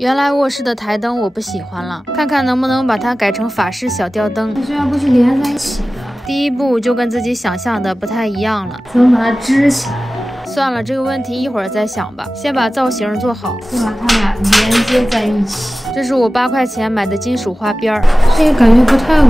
原来卧室的台灯我不喜欢了，看看能不能把它改成法式小吊灯。这样不是连在一起的？第一步就跟自己想象的不太一样了，怎么把它支起来？算了，这个问题一会儿再想吧，先把造型做好，先把它俩连接在一起。这是我八块钱买的金属花边儿，这个感觉不太稳。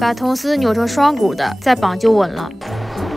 把铜丝扭成双股的，再绑就稳了。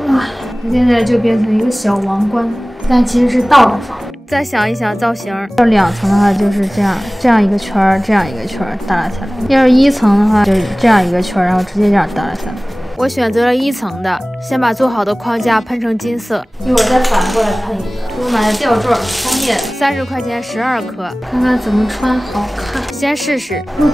哇，它现在就变成一个小王冠，但其实是倒着放。再想一想造型，要两层的话就是这样，这样一个圈儿，这样一个圈儿耷拉下来；要是一层的话，就是这样一个圈儿，然后直接这样耷拉下来。我选择了一层的，先把做好的框架喷成金色，一会儿再反过来喷一个。我买的吊坠，枫叶，三十块钱十二颗，看看怎么穿好看。先试试，用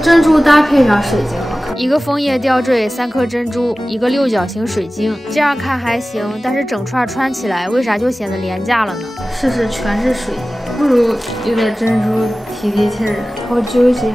珍珠搭配上水晶。一个枫叶吊坠，三颗珍珠，一个六角形水晶，这样看还行，但是整串穿起来为啥就显得廉价了呢？试试全是水晶，不如有点珍珠提提气儿。好纠结。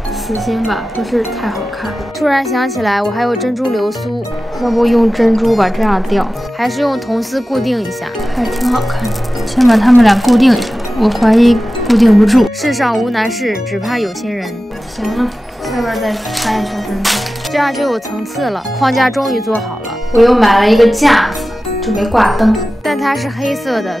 死心吧，不是太好看。突然想起来，我还有珍珠流苏，要不用珍珠吧这样吊，还是用铜丝固定一下，还挺好看的。先把它们俩固定一下，我怀疑固定不住。世上无难事，只怕有心人。行了，下边再穿一圈珍珠，这样就有层次了。框架终于做好了，我又买了一个架子，准备挂灯，但它是黑色的，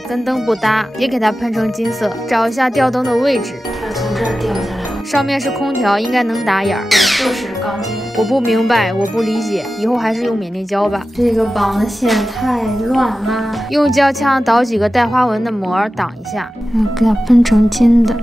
跟灯不搭，也给它喷成金色。找一下吊灯的位置，它从这儿掉下来。上面是空调，应该能打眼儿。就是钢筋，我不明白，我不理解，以后还是用缅定胶吧。这个绑的线太乱啦，用胶枪捣几个带花纹的膜挡一下，然后给它喷成金的，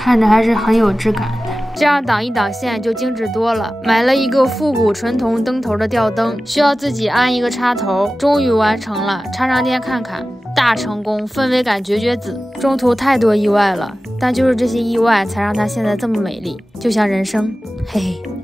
看着还是很有质感的。这样挡一挡线就精致多了。买了一个复古纯铜灯头的吊灯，需要自己安一个插头。终于完成了，插上电看看，大成功，氛围感绝绝子。中途太多意外了。但就是这些意外，才让它现在这么美丽，就像人生，嘿嘿。